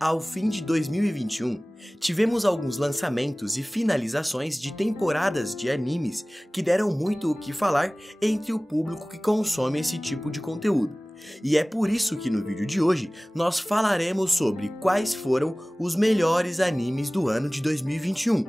Ao fim de 2021, tivemos alguns lançamentos e finalizações de temporadas de animes que deram muito o que falar entre o público que consome esse tipo de conteúdo. E é por isso que no vídeo de hoje nós falaremos sobre quais foram os melhores animes do ano de 2021.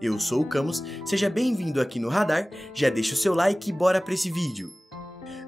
Eu sou o Camus, seja bem-vindo aqui no Radar, já deixa o seu like e bora para esse vídeo.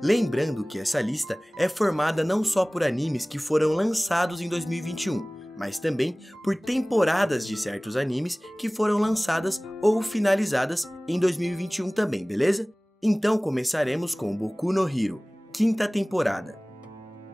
Lembrando que essa lista é formada não só por animes que foram lançados em 2021, mas também por temporadas de certos animes que foram lançadas ou finalizadas em 2021 também, beleza? Então começaremos com Boku no Hero, quinta temporada.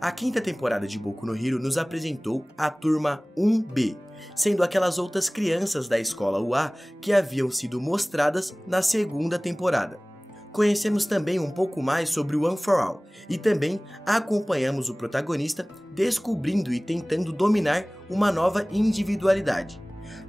A quinta temporada de Boku no Hero nos apresentou a turma 1B, sendo aquelas outras crianças da escola UA que haviam sido mostradas na segunda temporada conhecemos também um pouco mais sobre o One for All e também acompanhamos o protagonista descobrindo e tentando dominar uma nova individualidade.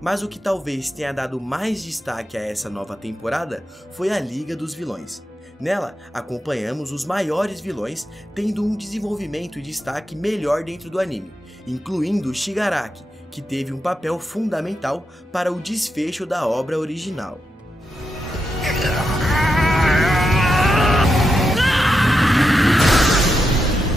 Mas o que talvez tenha dado mais destaque a essa nova temporada foi a Liga dos Vilões. Nela, acompanhamos os maiores vilões tendo um desenvolvimento e destaque melhor dentro do anime, incluindo Shigaraki, que teve um papel fundamental para o desfecho da obra original.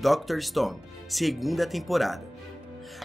Doctor Stone, segunda temporada.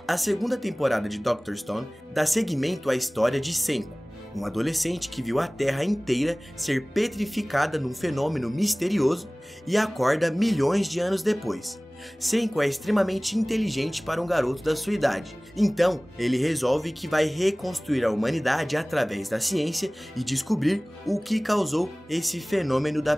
A segunda temporada de Doctor Stone dá seguimento à história de Senko, um adolescente que viu a Terra inteira ser petrificada num fenômeno misterioso e acorda milhões de anos depois. Senko é extremamente inteligente para um garoto da sua idade, então ele resolve que vai reconstruir a humanidade através da ciência e descobrir o que causou esse fenômeno da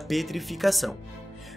petrificação.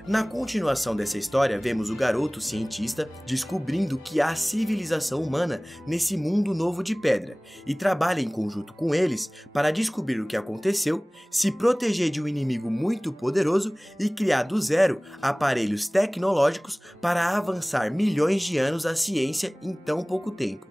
Na continuação dessa história, vemos o garoto cientista descobrindo que há civilização humana nesse mundo novo de pedra e trabalha em conjunto com eles para descobrir o que aconteceu, se proteger de um inimigo muito poderoso e criar do zero aparelhos tecnológicos para avançar milhões de anos a ciência em tão pouco tempo.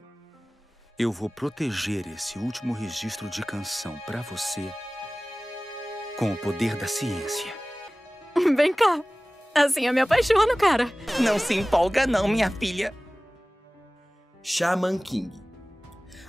Eu vou proteger esse último registro de canção para você com o poder da ciência. Vem cá. Assim eu me apaixono, cara. Não se empolga não, minha filha. Shaman King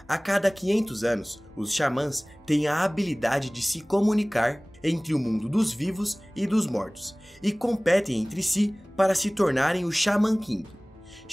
A cada 500 anos, os xamãs têm a habilidade de se comunicar entre o mundo dos vivos e dos mortos e competem entre si para se tornarem o Shaman King.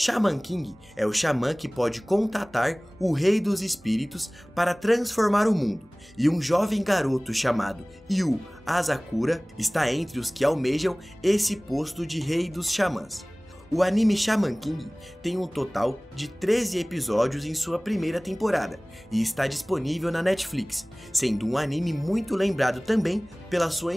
Shaman King é o xamã que pode contatar o Rei dos Espíritos para transformar o mundo, e um jovem garoto chamado Yu Asakura está entre os que almejam esse posto de Rei dos Xamãs. O anime Shaman King tem um total de 13 episódios em sua primeira temporada e está disponível na Netflix, sendo um anime muito lembrado também pela sua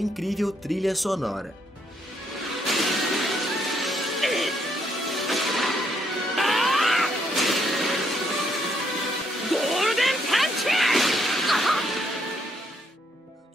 incrível trilha sonora.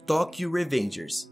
Tokyo Revengers.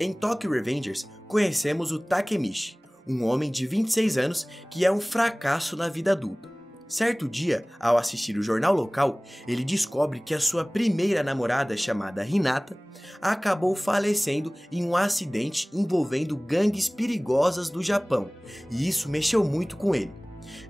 Em Tokyo Revengers, conhecemos o Takemichi, um homem de 26 anos que é um fracasso na vida adulta. Certo dia, ao assistir o jornal local, ele descobre que a sua primeira namorada, chamada Hinata, acabou falecendo em um acidente envolvendo gangues perigosas do Japão, e isso mexeu muito com ele.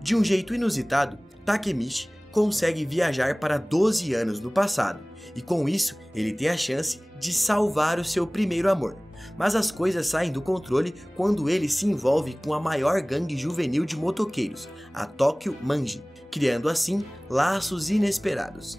De um jeito inusitado, Takemichi consegue viajar para 12 anos no passado, e com isso ele tem a chance de salvar o seu primeiro amor. Mas as coisas saem do controle quando ele se envolve com a maior gangue juvenil de motoqueiros, a Tokyo Manji, criando assim laços inesperados.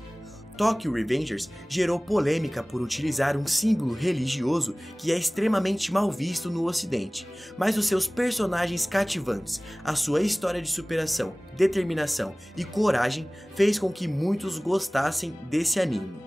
Tokyo Revengers gerou polêmica por utilizar um símbolo religioso que é extremamente mal visto no ocidente, mas os seus personagens cativantes, a sua história de superação, determinação e coragem fez com que muitos gostassem desse anime.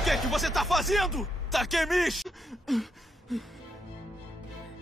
O que é que você tá fazendo? Takemichi!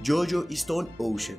Jojo Stone Ocean.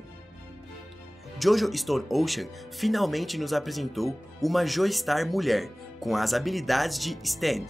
Jojo Stone Ocean finalmente nos apresentou uma Joestar mulher com as habilidades de Stand.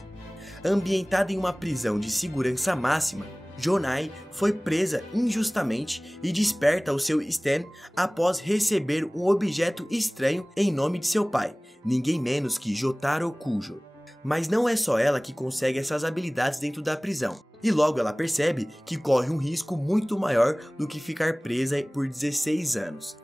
Ambientada em uma prisão de segurança máxima, Jonai foi presa injustamente e desperta o seu Stan após receber um objeto estranho em nome de seu pai, ninguém menos que Jotaro Kujo. Mas não é só ela que consegue essas habilidades dentro da prisão. E logo ela percebe que corre um risco muito maior do que ficar presa por 16 anos.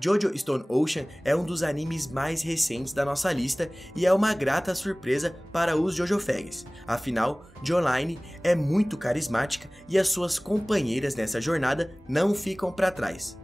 Jojo Stone Ocean é um dos animes mais recentes da nossa lista e é uma grata surpresa para os Jojo Fags. Afinal, Joline é muito carismática e as suas companheiras nessa jornada não ficam para trás.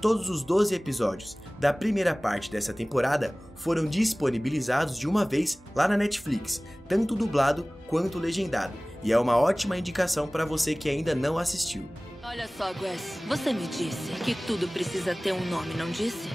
Todos os 12 episódios da primeira parte dessa temporada foram disponibilizados de uma vez lá na Netflix, tanto dublado quanto legendado, e é uma ótima indicação para você que ainda não assistiu. Olha só, Grace, você me disse que tudo precisa ter um nome, não disse?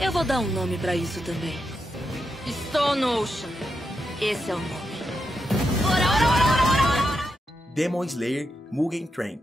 Eu vou dar um nome pra isso também. Stone Ocean. Esse é o nome. Demon Slayer Mugen Train.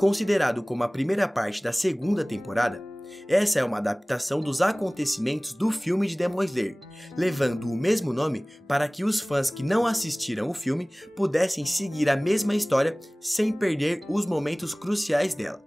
Considerado como a primeira parte da segunda temporada, essa é uma adaptação dos acontecimentos do filme de Demon Slayer, levando o mesmo nome para que os fãs que não assistiram o filme pudessem seguir a mesma história sem perder os momentos cruciais dela.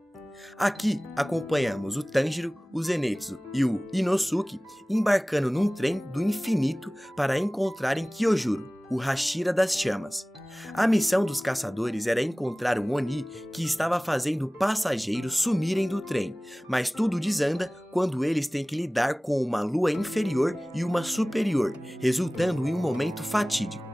Aqui acompanhamos o Tanjiro, o Zenitsu e o Inosuke embarcando num trem do infinito para encontrarem Kyojuro, o Hashira das Chamas, a missão dos caçadores era encontrar um Oni que estava fazendo passageiros sumirem do trem, mas tudo desanda quando eles têm que lidar com uma lua inferior e uma superior, resultando em um momento fatídico.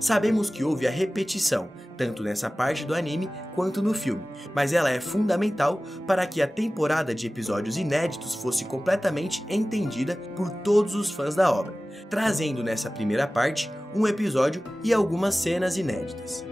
Sabemos que houve a repetição, tanto nessa parte do anime quanto no filme, mas ela é fundamental para que a temporada de episódios inéditos fosse completamente entendida por todos os fãs da obra, trazendo nessa primeira parte um episódio e algumas cenas inéditas.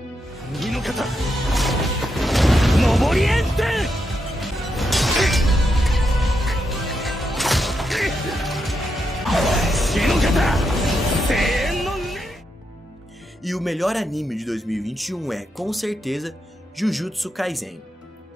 E o melhor anime de 2021 é, com certeza, Jujutsu Kaisen.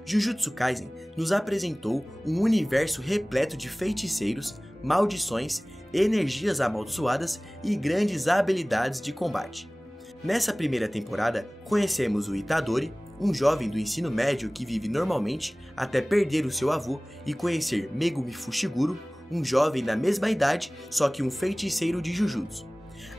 Jujutsu Kaisen nos apresentou um universo repleto de feiticeiros, maldições, energias amaldiçoadas e grandes habilidades de combate. Nessa primeira temporada, conhecemos o Itadori, um jovem do ensino médio que vive normalmente até perder o seu avô e conhecer Megumi Fushiguro, um jovem da mesma idade, só que um feiticeiro de Jujutsu.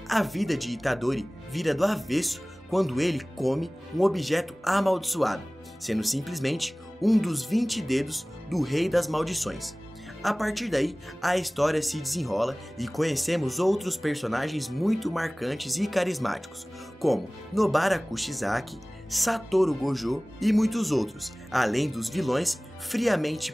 A vida de Itadori vira do avesso quando ele come um objeto amaldiçoado, sendo simplesmente um dos 20 dedos do Rei das Maldições. A partir daí, a história se desenrola e conhecemos outros personagens muito marcantes e carismáticos, como Nobara Kushizaki, Satoru Gojo e muitos outros, além dos vilões friamente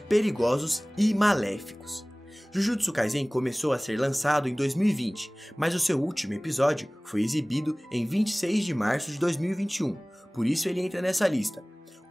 perigosos e maléficos. Jujutsu Kaisen começou a ser lançado em 2020, mas o seu último episódio foi exibido em 26 de março de 2021, por isso ele entra nessa lista.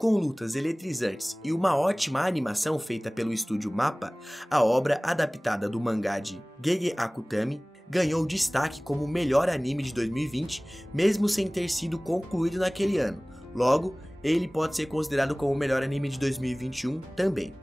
Com lutas eletrizantes e uma ótima animação feita pelo estúdio Mappa, a obra adaptada do mangá de Gege Akutami ganhou destaque como o melhor anime de 2020, mesmo sem ter sido concluído naquele ano. Logo, ele pode ser considerado como o melhor anime de 2021 também.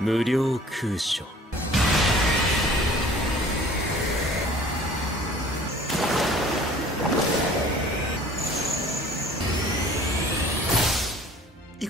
無料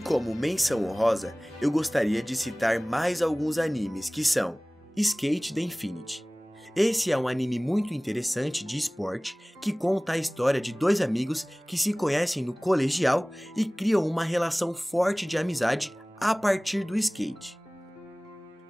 como menção honrosa, eu gostaria de citar mais alguns animes que são Skate the Infinity. Esse é um anime muito interessante de esporte que conta a história de dois amigos que se conhecem no colegial e criam uma relação forte de amizade a partir do skate.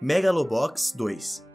Megalobox 2.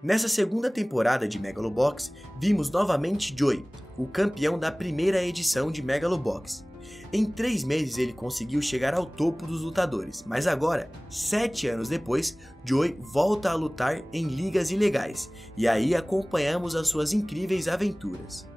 Nessa segunda temporada de Megalobox, vimos novamente Joey, o campeão da primeira edição de Megalobox. Em três meses ele conseguiu chegar ao topo dos lutadores, mas agora, sete anos depois, Joey volta a lutar em ligas ilegais, e aí acompanhamos as suas incríveis aventuras.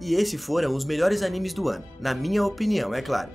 E esses foram os melhores animes do ano, na minha opinião, é claro.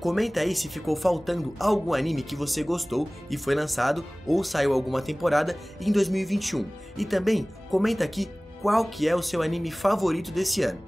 Comenta aí se ficou faltando algum anime que você gostou e foi lançado ou saiu alguma temporada em 2021. E também comenta aqui qual que é o seu anime favorito desse ano.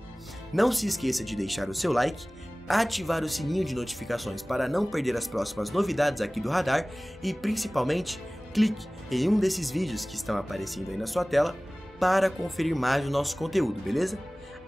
Não se esqueça de deixar o seu like, ativar o sininho de notificações para não perder as próximas novidades aqui do radar e principalmente clique em um desses vídeos que estão aparecendo aí na sua tela para conferir mais o nosso conteúdo, beleza?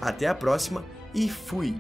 Até a próxima e fui!